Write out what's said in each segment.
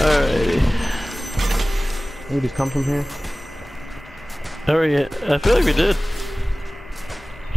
Alrighty. We just come from here. Alright, I feel like we did.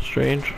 Strange.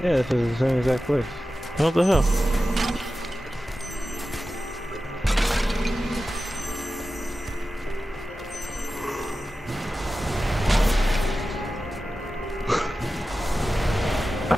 Yeah, this is the same exact place. What the hell?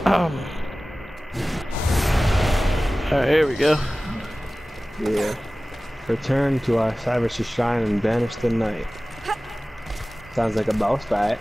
Um. Alright, here we go. Yeah. Return to our Osiris' shrine and banish the night. Sounds like a boss fight.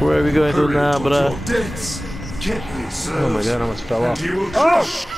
Where are we going to now, towards but uh, your deaths. Gently, sirs. Oh my god, I almost fell And off. he will crush.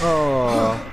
Oh.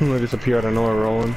I just appear out of nowhere rolling.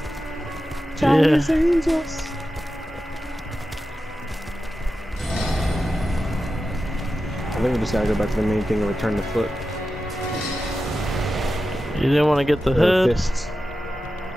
yeah. angels. I think we just gotta go back to the main thing and return the foot. You didn't want to get the The head? fists.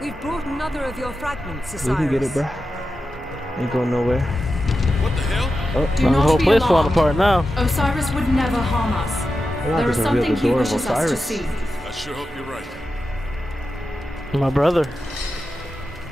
We've brought another of your fragments, Osiris. We can get it, bruh. Ain't going nowhere. What the hell? Oh, Do The whole be place falling apart now. Osiris would never harm us. well, There is something the he door of wishes us to see. I sure hope you're right. My brother.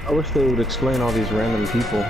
I wish they would explain all these random people.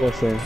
Listen,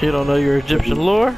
You don't know your Egyptian lore?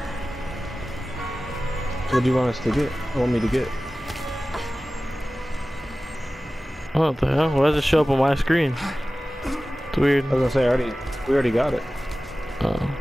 what do you want us to get? Want me to get? What the hell? Why does it show up on my screen? It's weird. I was gonna say, I already, we already got it. Oh.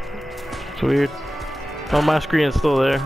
It's weird. On my screen, it's still there.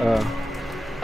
Uh,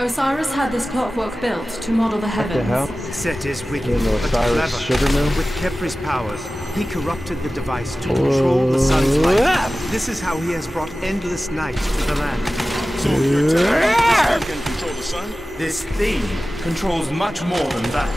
Osiris had this clockwork built to model the what heavens. the hell? Set is wicked, In but Osiris clever. sugar mill? With Khepri's powers, he corrupted the device to control the sun's light. This is how he has brought endless night to the land. So you're telling me this thing can control the sun? This thing controls much more than that.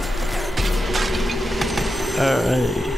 Alright.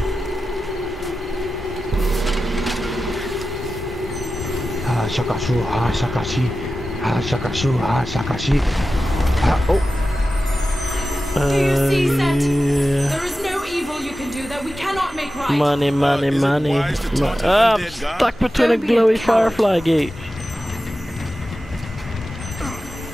Ah, shakashu, ah, shakashi, ah, shakashu, ah, shakashi. Ah, oh, Do you see, Set? yeah. There is no evil you can do that we cannot make right. Money, money, is it money. wise to talk to Ah, I'm stuck between a Don't a glowy coward. firefly gate.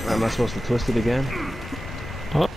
am I supposed to twist it again? Oh.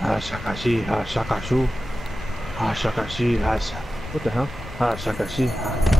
Ah, shakashi, ah, shakashu, ah, shakashi, ah, What the hell? Ah, shakashi. ah.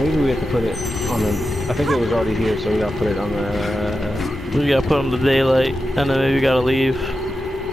Maybe we have to put it on the. I think it was already here, so we gotta put it on the. We gotta put them the daylight, and then maybe we gotta leave.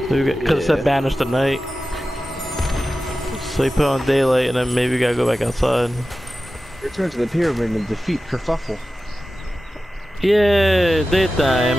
Because it said banish the night. So you put on daylight, and then maybe we gotta go back outside. Return to the pyramid and defeat Kerfuffle. Yeah, daytime.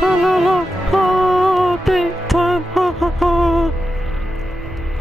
La la la, oh, daytime, ha ha ha.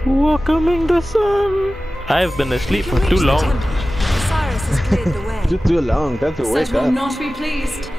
Welcoming the sun. I've been asleep for too reach the long. temple. Has cleared the way. Just too long. That's a Set wake will up. not be pleased.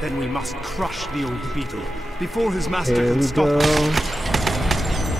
Then we must crush the old beetle before his master Here can we stop go. us.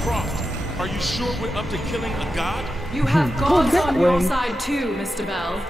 Croft, are you sure we're up to killing a god? You have hmm. gods on your side too, Mr. Bell.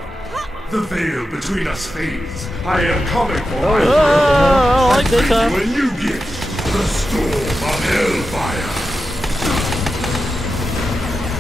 The veil between us fades. I am coming for Oh, my ah, I don't like daytime. when you get the storm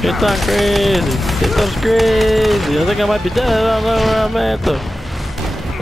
Daytime crazy. Daytime's crazy. I think I might be dead. I don't know where I'm at though.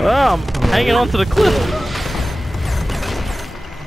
Oh, I'm hanging onto the cliff.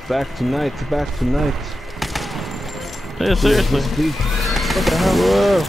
Back tonight. Back tonight. Yeah, seriously. What the hell? Whoa.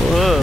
Whoa.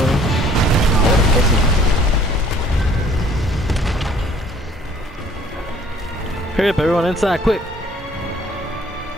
Hurry up, everyone inside, quick.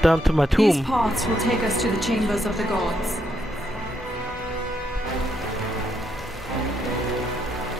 Down to my These tomb. paths will take us to the chambers of the gods.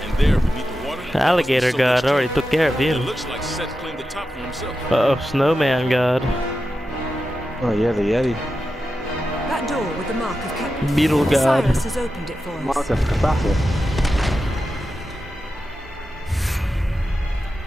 And there, beneath the water, The alligator so god already took care of It him. looks like Set claimed the top for himself. Uh oh, snowman god. Oh yeah, the Yeti. That door with the mark of Kep. Beetle god. Osiris has opened it for us. Mark of Kerfuffle.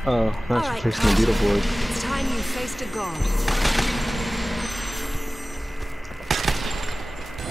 Oh, that's All right, right, facing the Carl. beautiful boy. It's time you faced a god.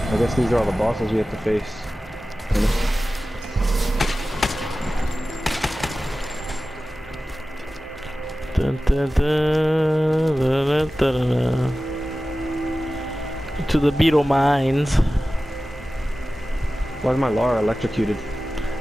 I guess these are all the bosses we have to face. You know? Dun, dun, dun, dun, dun, dun, dun. To the beetle mines. Why is my Lara electrocuted?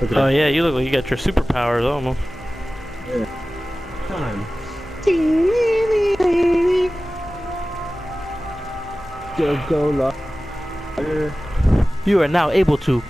Oh that yeah, you look like you got your superpowers almost. Yeah. Time. Go go Lara. You are now able to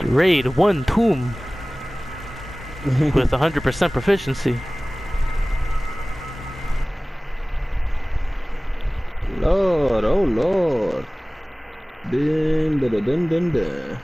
raid one tomb with 100% proficiency. Lord, oh Lord. Dun dun dun dun dun.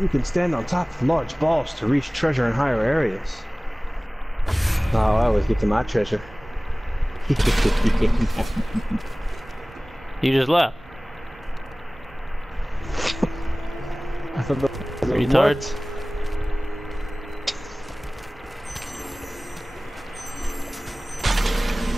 You can stand on top of large balls to reach treasure in higher areas. Oh, I always get to my treasure. You just left. I thought that Retards.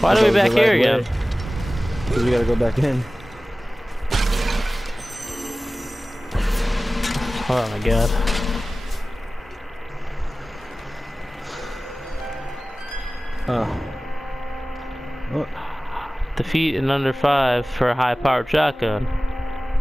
Why are we back here again? Because we gotta go back in. Oh my god. Oh. Oh, Defeat in under five for a high powered shotgun.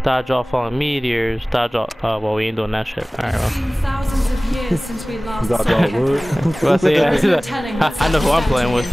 Dodge all falling meteors. Dodge all. Oh, well, we ain't doing that shit. Alright, well. Thousands of years since we last Dodge saw all wood. Well, see, There's no I, I, I know who I'm playing with.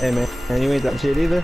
hey man, and you ain't that shit either?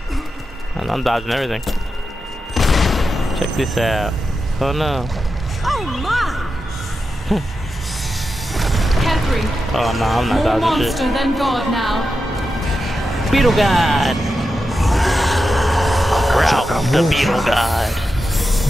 And I'm dodging everything. Check this out. Oh no. Oh my! Khepri, Oh no, I'm not more dodging shit. monster than God now. Beetle God! Growl, the Beetle God.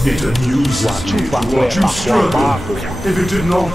It amuses me to watch you struggle. If it did not,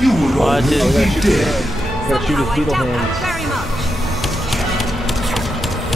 you would Watch already it. be dead. Gotta shoot Somehow his beetle doubt that hands. very much.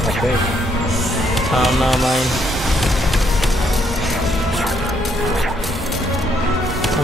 I think. Oh no, man.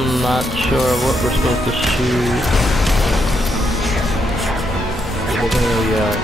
I'm not sure what we're supposed to shoot. It doesn't really, uh,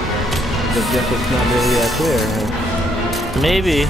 the objective's not really uh, clear. Maybe.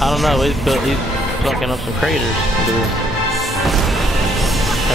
I don't know. He's built. He's fucking up some craters. There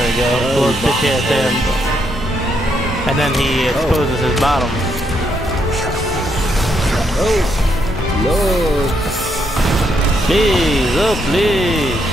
we go. Blows bitch ass him. And then he exposes his bottom. Oh, Lord. Please, oh please.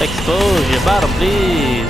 Expose your bottom, please.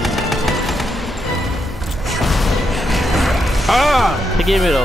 Ah! He gave me the,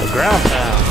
the ground pound.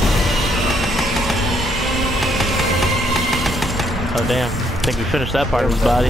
Oh damn. I think we finished that part of his body.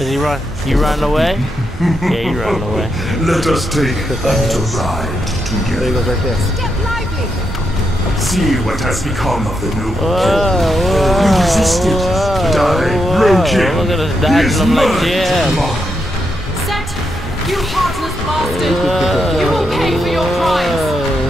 Is he run? You running away? yeah, you running away. Let us take the ride together. There he goes right there. Step lively! See what has become of the noble. Whoa, You resisted, but I broke him. Look at us He dodging is him like mine. jam. Set! You heartless bastard! You will pay for your crimes!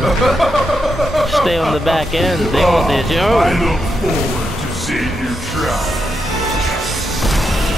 Stay on the back end. They want this, I look forward to seeing you try.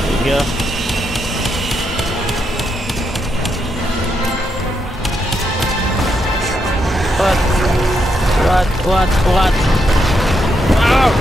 There you go. What? What? What? What? Ow!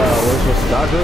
Uh, where's to dodge?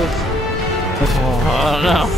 Oh, I don't know.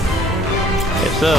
If so,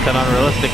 kind of unrealistic.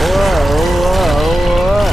Whoa, whoa, whoa.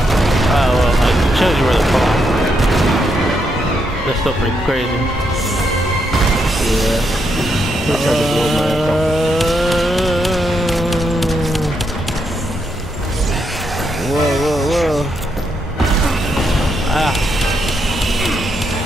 Oh, well, it shows you where they're falling. They're still pretty crazy. Yeah. Pretty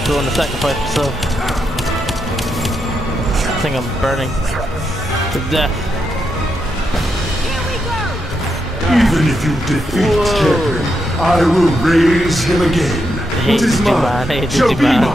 Doing the sacrifice myself. I think I'm burning to death. Here we go! Even if you defeat Kevin, I will raise him again. Hey, What is Digimon, mine hey, shall be mine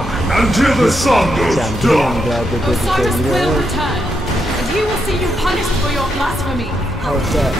until the sun goes I'm damn dark. they did the Osiris will return, and he will see you punished for your blasphemy. How is that?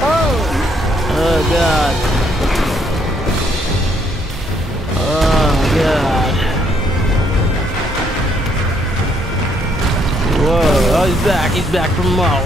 Oh god. Oh god. Whoa, oh he's back, he's back from Mars.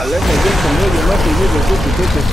Let me get some nigga, let me nigga, get the bitches.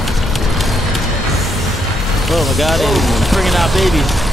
Oh my god, he's bringing out babies.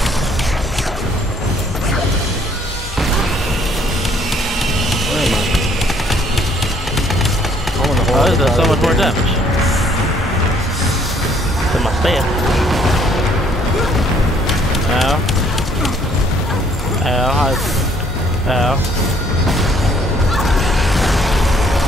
I want to hold Oh, this does so much more damage. To my stand. Ow. Ow. I, ow.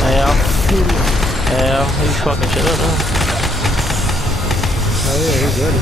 Ow. Ow. He's fucking shit up now. Oh yeah, he's ready.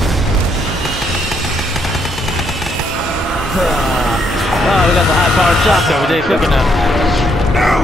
Oh, we got the high-powered shotgun. We did cooking now. Now,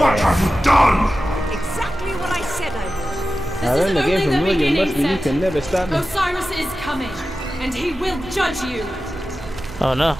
what have you done? Exactly what I said I would. I This learned is the game only from the William beginning, You can never stop me. Osiris is coming, and he will judge you. Oh no.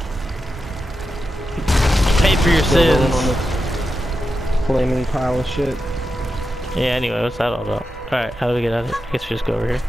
Pay for your Still sins. on this Flaming pile of shit. Yeah, anyway, what's that all about? Alright, how do we get out of here? I guess we just go over here.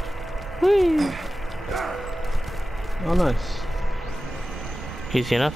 Oh, nice. Easy enough.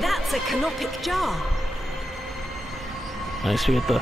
That's a canopic jar. Nice, we get the,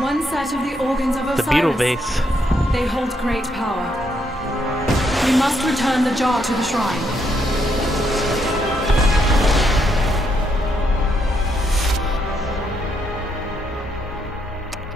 One set of the organs of the beetle base. They hold great power. We must return the jar to the shrine.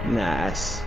Nice.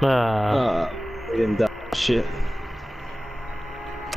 Uh, Uh, we didn't die. Shit.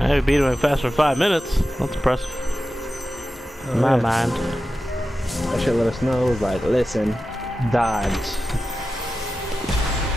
I beat him in faster than five minutes. That's impressive. In my Alright. mind. That should let us know. Like, listen, dodge.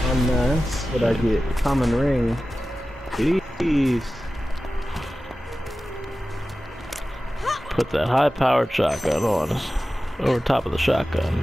Oh, nice. What I get? Common ring. Jeez. Put that high powered shotgun on us. Over top of the shotgun.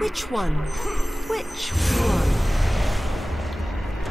Which one? Which one?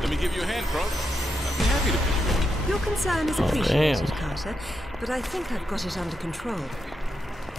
Let me give you a hand, Crump. I'd be happy to be. Your concern is Oh, appreciated, damn. Carter, but I think I've got it under control.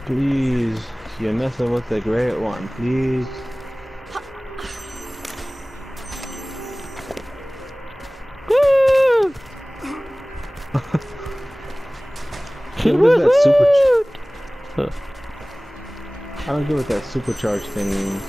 Please. You're messing with the great one. Please. don't get what that supercharge thing means.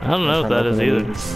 I don't know if that is either. Means.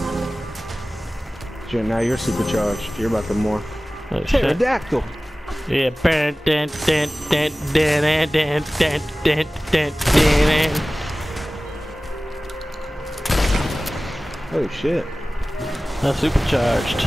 Now you're supercharged. You're about to morph. Oh, Pterodactyl! Yeah. Oh shit. That's supercharged.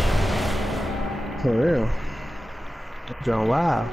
For real. John, wow.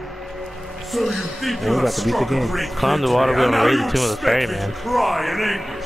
So we're about to beat the game. Climb the victory, water wheel and and raise the tomb of the expect ferry man. Cry in anguish.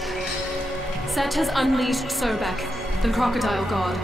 Set has unleashed Sobek, the crocodile god.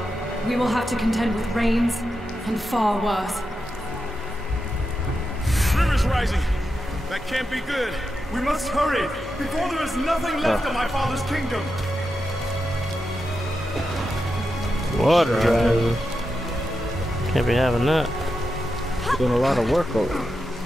We will have to contend with rains and far worse. River's rising. That can't be good. We must hurry before there is nothing left of my father's kingdom. Water rising. Can't be having that. Doing a lot of work over,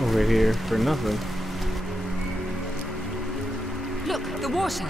over here for nothing. Look, the water.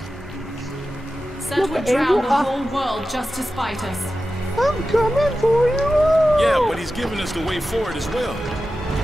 Set would drown the whole world just to spite us. I'm coming for you. Yeah, but he's giving us the way forward as well.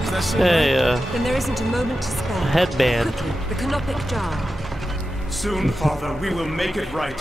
Is that so? Hey, uh, Then there isn't a moment to spare. headband. Quickly, the canopic jar. Soon, father, we will make it right.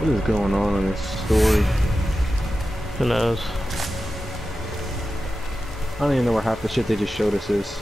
What is going on in this story? Who knows? I don't even know where half the shit they just showed us is.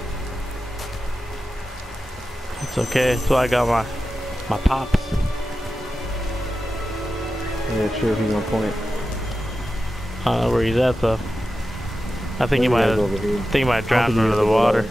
It's okay. That's why I got my my pops. Yeah, sure, he's on point. I don't know where he's at though. I think he might have. I think he might drowned under he the is water.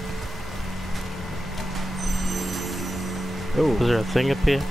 Oh, Is there a thing up here?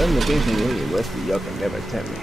I'm the game from William Wesley. Y'all can never tempt me.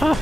Oh,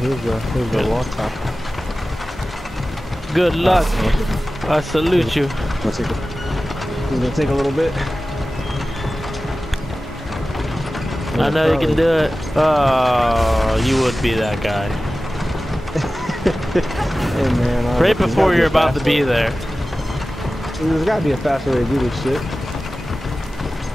here's the here's the wall top. Good ah, luck. I salute you. Gonna take a, it's gonna take a little bit. I know you can do it. Oh, you would be that guy. Hey man, Right before you're a about to be there. There's gotta be a faster way to do this shit.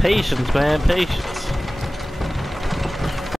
Patience, man. Patience.